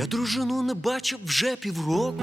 Я дружину не бачив вже півроку,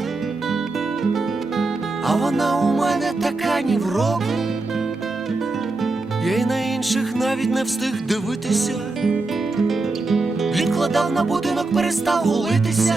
а вона у мене така ні в року. Я й на інших навіть не встиг дивитися. Відкладав на будинок, перестав голитися.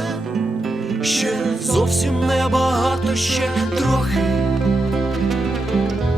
Ще зовсім небагато, ще трохи.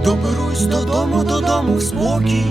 Доберусь додому, додому в спокій.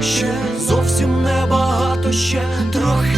Ще зовсім небагато, ще трохи.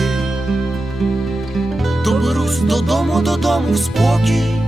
Додому, в спокій.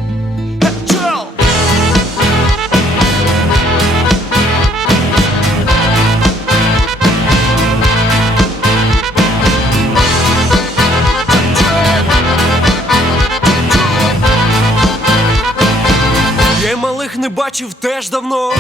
Я малих не бачив теж давно.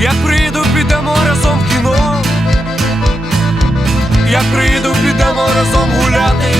Як приїду, підемо разом в кіно. Як приїду, підемо разом гуляти.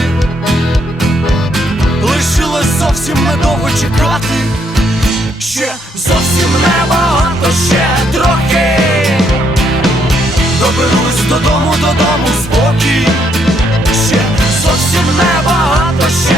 Лишилось зовсім недовго чекати. Ще зовсім небагато, ще трохи. Доберусь додому, додому спокій. Ще зовсім небагато, ще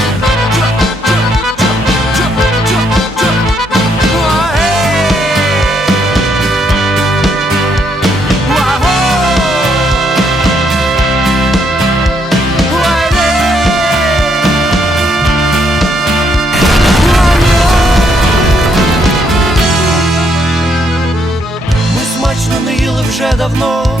вже давно,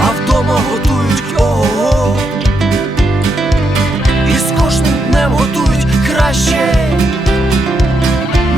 а вдома готують ого. І з кожним днем готують краще,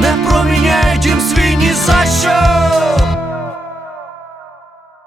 не проміняють їм свій ні за що.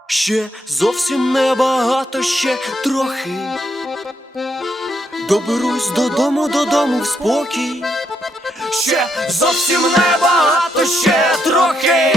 Ще зовсім небагато, ще трохи. Доберусь додому, додому в спокій. Ще зовсім небагато, ще трохи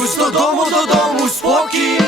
повернусь додому, додому, спокій.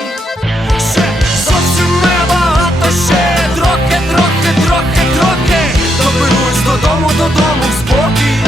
Ще зовсім не небагато, ще трохи, трохи, трохи, трохи, доберусь додому, додому, спокій.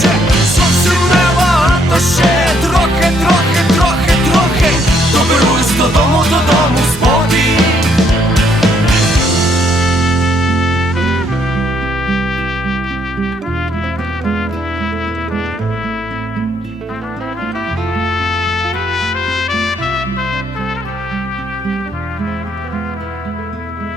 Ще зовсім небагато, ще трохи, трохи, трохи, трохи, доберусь додому, додому, спокій.